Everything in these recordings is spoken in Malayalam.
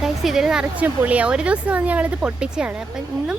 കൈസ് ഇതിൽ നിറച്ചും പുളിയാണ് ഒരു ദിവസം വന്ന് ഞങ്ങളിത് പൊട്ടിച്ചതാണ്. അപ്പം ഇന്നും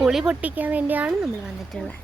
പുളി പൊട്ടിക്കാൻ വേണ്ടിയാണ് നമ്മൾ വന്നിട്ടുള്ളത്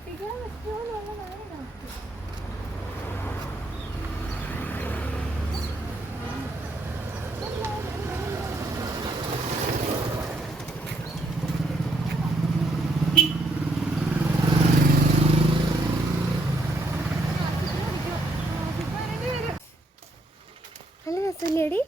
നല്ല രസമില്ലേടി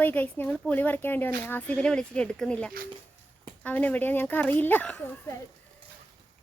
ചീറ്റിപ്പോയി കൈസ് ഞങ്ങൾ പുളി പറിക്കാൻ വേണ്ടി വന്നേ. ആസിഫിനെ വിളിച്ചിട്ട് എടുക്കുന്നില്ല. അവൻ എവിടെയാ ഞങ്ങൾക്ക് അറിയില്ല.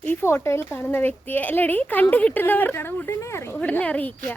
ഈ ഫോട്ടോയിൽ കാണുന്ന വ്യക്തിയെ അല്ലേടി കണ്ടു കിട്ടുന്നവർ ഉടനെ അറിയിക്കുക.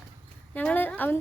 ഞങ്ങൾ അവൻ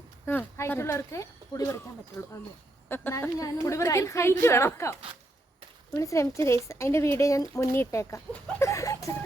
നമ്മൾ ശ്രമിച്ചു ഗൈസ് അതിന്റെ വീഡിയോ ഞാൻ മുന്നിൽ ഇട്ടേക്കാം.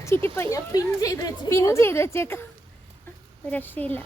ചുറ്റിപ്പോയി. പിൻ ചെയ്ത് പിൻ ചെയ്ത് വെച്ചേക്കാം. രക്ഷയില്ല.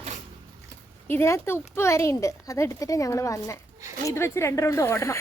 ഇതിനകത്ത് ഉപ്പ് വരെ ഉണ്ട്. അതെടുത്തിട്ട് ഞങ്ങൾ വന്നേ. ഇത് വെച്ച് രണ്ട് റൗണ്ട് ഓടണം.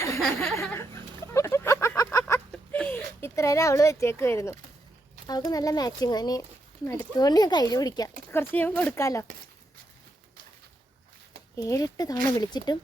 ഇത്രേരം അവൾ വെച്ചേക്ക് വെച്ചേക്കുമായിരുന്നു അവൾക്ക് നല്ല മാച്ചിങ് അതിന് അടുത്തുകൊണ്ട് ഞാൻ കയ്യിൽ പിടിക്കാം. കുറച്ച് ഞാൻ കൊടുക്കാമല്ലോ ഏഴെട്ട് തവണ വിളിച്ചിട്ടും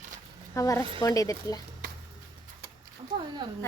അവ റെസ്പോണ്ട് ചെയ്തിട്ടില്ല.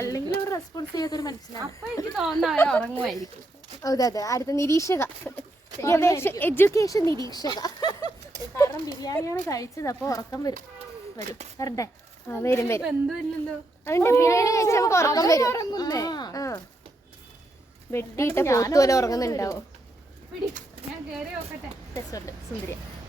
അല്ലെങ്കിൽ ഒരു റെസ്പോൺസ് ചെയ്യാത്തൊരു മനസ്സിലാണ് അപ്പൊ എനിക്ക് തോന്നുന്ന ഉറങ്ങുമായിരിക്കും. അതെ അതെ അടുത്ത നിരീക്ഷക. എഡ്യൂക്കേഷൻ നിരീക്ഷക. കാരണം ബിരിയാണിയാണ് കഴിച്ചത് അപ്പോൾ ഉറക്കം വരും. വരും. വരണ്ടേ? വരും നമുക്ക് ഉറക്കം വെട്ടിയിട്ട പോത്ത് പോലെ ഉറങ്ങുന്നുണ്ടാവും.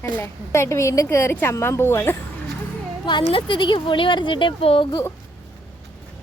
അല്ലേ? ഇട്ടായിട്ട് വീണ്ടും കേറി ചമ്മാൻ പോവാണ്. വന്ന സ്ഥിതിക്ക് പുളി പറിച്ചിട്ടേ പോകൂ.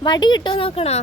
വടി കിട്ടുമോ നോക്കണോ?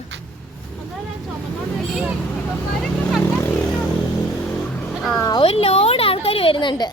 ആ ഒരു ലോഡ് ആൾക്കാർ വരുന്നുണ്ട്.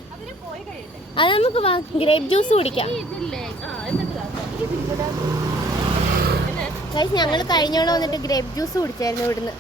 അത് നമുക്ക് ഗ്രേപ്പ് ജ്യൂസ് കുടിക്കാം ഇതില്ലേ ആ എന്നിട്ട് ഗൈസ് ഞങ്ങൾ കഴിഞ്ഞോളം വന്നിട്ട് ഗ്രേപ്പ് ജ്യൂസ് കുടിച്ചായിരുന്നു ഇവിടുന്ന്.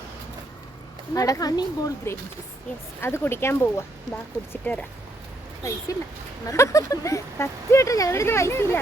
അവിടെ honey ball grape juice yes അത് കുടിക്കാൻ പോവാ. ബാ കുടിച്ചിട്ട് വരാം. പൈസ ഇല്ല സത്യമായിട്ട് ഞങ്ങളുടെ പൈസ ഇല്ല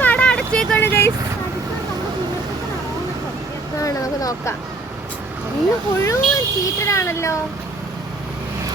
കട അടച്ചേക്കാണ് ഗൈസ് ആണ് നമുക്ക് നോക്കാം. ഇന്ന് മുഴുവൻ ചീറ്റഡാണല്ലോ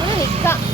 ഒന്ന് അല്ലെങ്കിൽ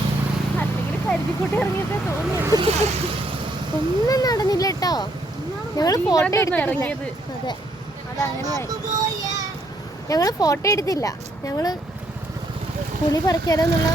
കരുതിക്കൂട്ടി ഇറങ്ങിയപ്പോ തോന്നി ഒന്നും നടന്നില്ല കേട്ടോ. ഞങ്ങൾ ഫോട്ടോ എടുത്തില്ല ഇറങ്ങിയത്. അതെ. അതങ്ങനെയായി. ഞങ്ങൾ ഫോട്ടോ എടുത്തില്ല. ഞങ്ങൾ പുളി പറിക്കാനെന്നുള്ള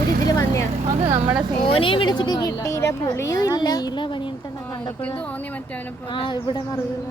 ഒരു ഇതിൽ വന്നെയാണ് അത് നമ്മുടെ ഓനെയും വിളിച്ചിട്ട് കിട്ടിയില്ല. പുളിയും ഇല്ല. നീല പണിയിട്ടെന്നെ കണ്ടപ്പോഴാ. തോന്നി മറ്റവനെ ആ ഇവിടെ മറുകുള്ള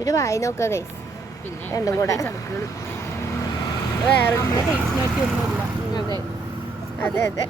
ഒരു വായി നോക്കുക കൈസ് പിന്നെ രണ്ടും കൂടെ. വേറെ ടേസ്റ്റ് നോക്കി ഒന്നുമില്ല അതെ. അതെ അതെ.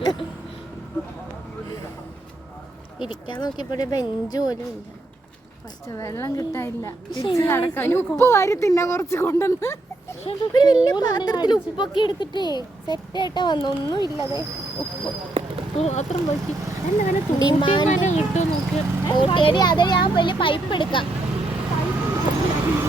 ഇരിക്കാൻ നോക്കിയപ്പോ ഒരു ബെഞ്ച് പോലും ഇല്ല. പക്ഷെ വെള്ളം കിട്ടാനില്ല. ഉപ്പ് വാരി തിന്നാൻ കുറച്ച് കൊണ്ടുവന്ന്. ഒരു വലിയ പാത്രത്തിൽ ഉപ്പൊക്കെ എടുത്തിട്ടേ സെറ്റ് ആയിട്ടാ വന്നു. ഒന്നും ഇല്ലതെ ഉപ്പ്. മാത്രം പോയി ഡിമാൻഡ് അതെ ഞാൻ വലിയ പൈപ്പ് എടുക്കാം.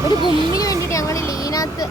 ഒരു ഗുമ്മിന് വേണ്ടിട്ട് ഞങ്ങൾ ലീനാത്ത്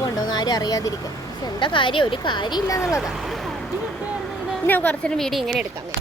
കൊണ്ടുവന്നു ആരും അറിയാതിരിക്കും. പക്ഷെ എന്താ കാര്യം? ഒരു കാര്യമില്ല എന്നുള്ളതാ. ഞാൻ കുറച്ചൊരു വീഡിയോ ഇങ്ങനെ എടുക്കാം ഇത്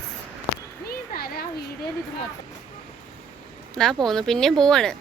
പോന്നു പിന്നെയും പോവാണ്.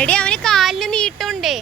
എടി അവന് കാലിന് നീട്ടുണ്ടേ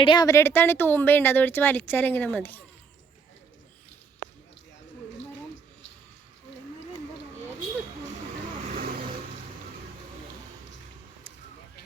എടി അവരുടെ അടുത്താണ് തൂമ്പയുണ്ട്. അത് ഒഴിച്ച് വലിച്ചാലെങ്കിലും മതി.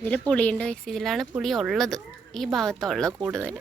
ഇതിൽ പുളിയുണ്ട്. ഇതിലാണ് പുളി ഉള്ളത്. ഈ ഭാഗത്തുള്ള കൂടുതൽ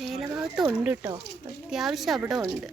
വേലഭാഗത്തും ഉണ്ട് കേട്ടോ അത്യാവശ്യം അവിടെ ഉണ്ട്.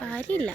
കാര്യമില്ല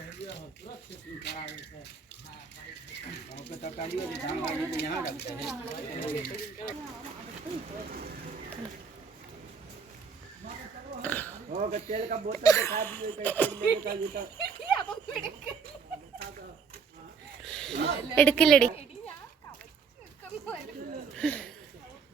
എടുക്കില്ലടി.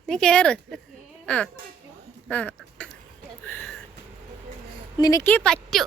നീ കേറ്. ആ. ആ. നിനക്ക് പറ്റൂ.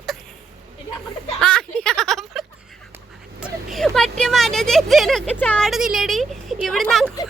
മറ്റേ മനോജനൊക്കെ ചാടുന്നില്ലേടി? ഇവിടുന്ന് അങ്ങോട്ട്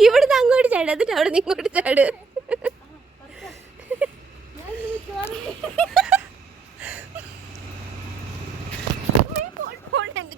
ഇവിടുന്ന് അങ്ങോട്ട് ചാട്. എന്നിട്ട് അവിടെ നിന്ന് ഇങ്ങോട്ട് ചാട്.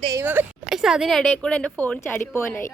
ദൈവം പക്ഷെ അതിനിടയിൽ കൂടെ എന്റെ ഫോൺ ചാടിപ്പോനായി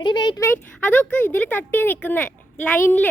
എടി വെയിറ്റ് വെയിറ്റ് അതൊക്കെ ഇതിൽ തട്ടി നിൽക്കുന്നേ. ലൈനിൽ.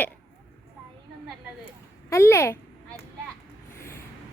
അല്ലേ.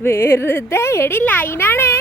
വെറുതെ എടി ലൈനാണേ.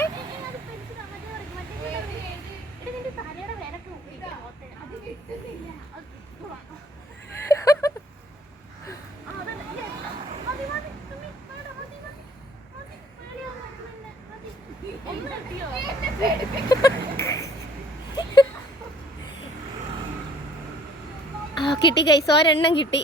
ആ കിട്ടി ഗൈസ് ഒരെണ്ണം കിട്ടി.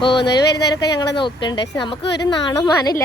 പോകുന്നവര് വരുന്നവരൊക്കെ ഞങ്ങളെ നോക്കുന്നുണ്ട് പക്ഷെ നമുക്ക് ഒരു നാണോ മാനം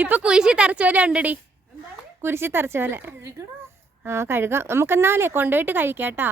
ഇപ്പൊ കുരിശി തറച്ച പോലെ ഉണ്ടടി. കുരിശി തറച്ച പോലെ. ആ കഴുകാം. നമുക്കെന്നാലേ കൊണ്ടുപോയിട്ട് കഴിക്കാട്ടാ.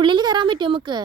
ഉള്ളിൽ കയറാൻ പറ്റുമോ നമുക്ക്?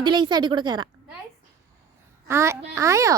ഇതിലെ ഈ സൈഡിൽ കൂടെ കയറാം ആയോ?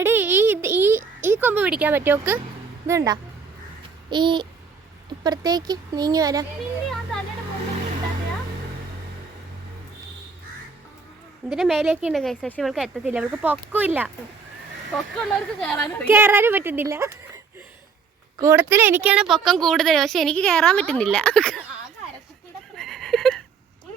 എടി ഈ ഈ ഈ കൊമ്പ് പിടിക്കാൻ പറ്റുമോ ഒക്കെ ഇതുണ്ടാ? ഈ ഇപ്പുറത്തേക്ക് നീങ്ങി വരാം. ഇതിന്റെ മേലെയൊക്കെ ഉണ്ട് കൈസ് പക്ഷെ ഇവൾക്ക് എത്തത്തില്ല. ഇവൾക്ക് പൊക്കമില്ല കേറാനും പറ്റുന്നില്ല. കൂടത്തിൽ എനിക്കാണ് പൊക്കം കൂടുതൽ പക്ഷെ എനിക്ക് കേറാൻ പറ്റുന്നില്ല.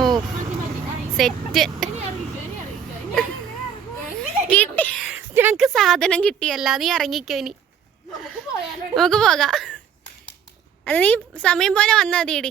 ഓ സെറ്റ് കിട്ടി. ഞങ്ങക്ക് സാധനം കിട്ടിയല്ല നീ ഇറങ്ങിക്കോ ഇനി. നമുക്ക് പോകാം. അത് നീ സമയം പോലെ വന്നാ തീടി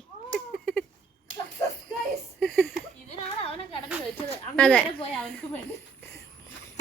അതെ.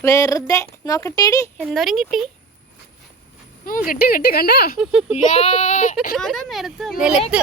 വെറുതെ നോക്കട്ടേടി എന്തോരം കിട്ടി? കിട്ടി കിട്ടി കണ്ടോ? നിലത്ത്.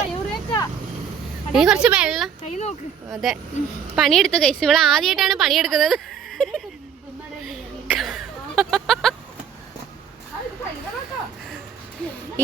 നീ കുറച്ച് വെള്ളം. അതെ. പണിയെടുത്തു കൈസ്. ഇവിടെ ആദ്യമായിട്ടാണ് പണിയെടുക്കുന്നത്.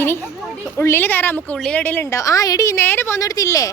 ഇനി ഉള്ളിൽ കയറാം നമുക്ക്. ഉള്ളിലെവിടെയെങ്കിലും ഉണ്ടാവും ആ എടി നേരെ പോകുന്നിടത്തില്ലേ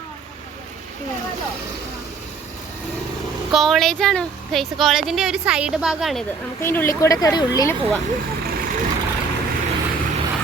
കോളേജാണ്. കൈസ് കോളേജിന്റെ ഒരു സൈഡ് ഭാഗമാണിത് നമുക്ക് ഇതിന്റെ ഉള്ളിൽ കൂടെ കയറി ഉള്ളിൽ പോവാം.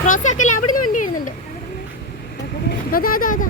ക്രോസ് ആക്കല്ലേ അവിടെ നിന്ന് വണ്ടി വരുന്നുണ്ട്. അതാ അതാ അതാ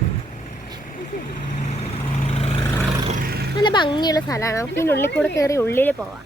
നല്ല ഭംഗിയുള്ള സ്ഥലമാണ്. നമുക്ക് ഇതിന്റെ ഉള്ളിൽ കൂടെ കയറി ഉള്ളിൽ പോവാം.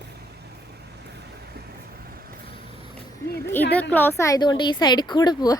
ഇത് ക്ലോസ് ആയതുകൊണ്ട് ഈ സൈഡിൽ കൂടെ പോവാ.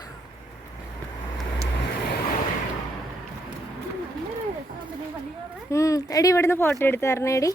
എടി ഇവിടുന്ന് ഫോട്ടോ എടുത്ത് തരണേ എടി.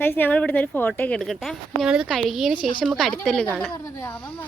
ഗൈസ് ഞങ്ങൾ ഇവിടുന്ന് ഒരു ഫോട്ടോ ഒക്കെ എടുക്കട്ടെ. ഞങ്ങളിത് കഴുകിയതിന് ശേഷം നമുക്ക് അടുത്തൽ കാണാം.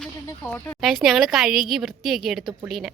കഴിച്ച് ഗൈസ് ഞങ്ങൾ കഴുകി വൃത്തിയാക്കി എടുത്തു പുളീനെ.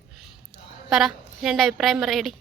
പറ രണ്ടഭിപ്രായം പറയടി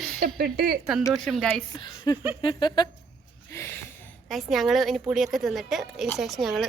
ഇഷ്ടപ്പെട്ട് സന്തോഷം ഗൈസ് ഗൈസ് ഞങ്ങൾ ഇനി പുളിയൊക്കെ തിന്നിട്ട് ഇതിന് ശേഷം ഞങ്ങൾ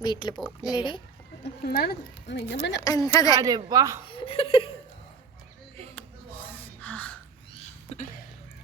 വീട്ടിൽ പോകും ലേഡി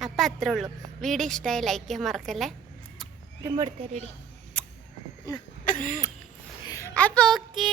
അപ്പം അത്രേ ഉള്ളൂ. വീഡിയോ ഇഷ്ടമായി ലൈക്ക് ചെയ്യാൻ മറക്കല്ലേ? ഇടുമ്പോൾ എടുത്തേ ലേഡി അപ്പോൾ ഓക്കേ